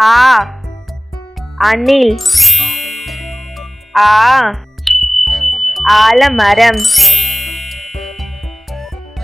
ஆ. அணில். ஆ. ஆலமரம்.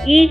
இ.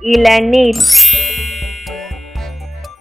இளநீர்.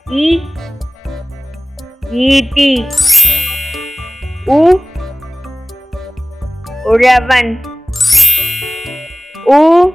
இ. ஈட்டி உ. உழவன். ஊ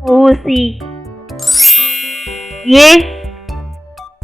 ஊசி. ஏ.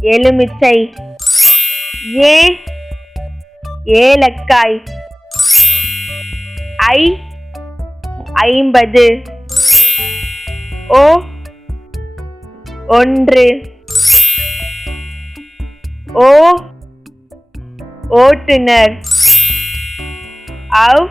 எலுமிச்சை. ஏ ஏலக்காய். ஐ ஐம்பது. ஓ ஒன்று. ஓ ஓட்டுநர். அவ்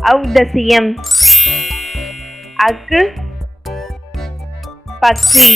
அவ்தசியம் அக்கு பக்கி